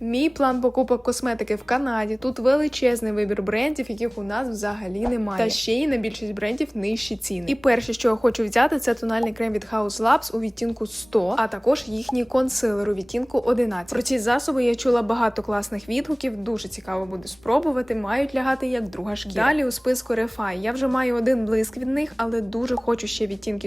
Мій план покупок косметики в Канаді. Тут величезний вибір брендів, яких у нас взагалі немає. Та ще й на більшість брендів нижчі ціни. І перше, що я хочу взяти, це тональний крем від House Labs у відтінку 100, а також їхній консилер у відтінку 11. Про ці засоби я чула багато класних відгуків. Дуже цікаво буде спробувати. Мають лягати як друга шкіра. Далі у списку Refy. Я вже маю один блиск від них, але дуже хочу ще відтінки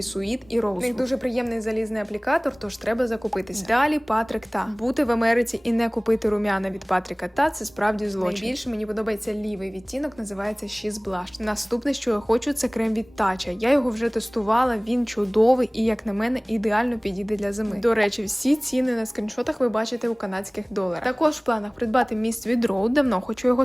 Sweet і Rose. У них дуже приємний залізний аплікатор, тож треба закупитися. Далі Патрик Та. Бути в Америці і не купити рум'яна від Патріка Та це справді злочин. Найбільше мені подобається лівий відтінок, називається She's Blush. Наступне, що я хочу, це крем від Тача. Я його вже тестувала. Він чудовий і, як на мене, ідеально підійде для зими. До речі, всі ціни на скріншотах ви бачите у канадських доларах. Також в планах придбати міст від Road, давно хочу його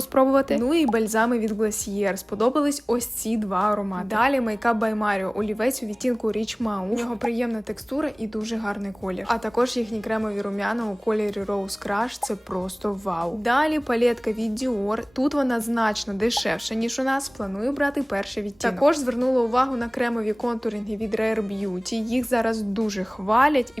спробувати. Ну і бальзами від Glacier. Сподобались ось ці два аромати. Далі Makeup by Mario, олівець у відтінку Rich Mauve. У нього приємна текстура і дуже гарний колір. А також їхні кремові рум'яна у кольорі Rose Crush. Це просто вау. Далі палетка від Dior. Тут вона значно дешевша, ніж у нас. Планую брати перший відтінок. Також звернула увагу на кремові контуринги від Rare Beauty. Їх зараз дуже хвалять і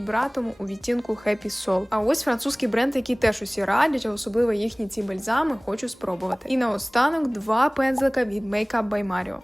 братиму у відтінку Happy Soul. А ось французький бренд, який теж усі радять, а особливо їхні ці бальзами, хочу спробувати. І наостанок два пензлика від Makeup by Mario.